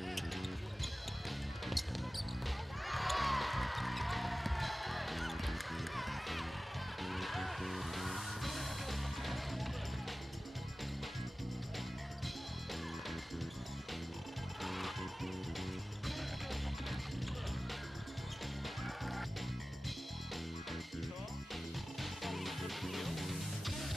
Mm-hmm.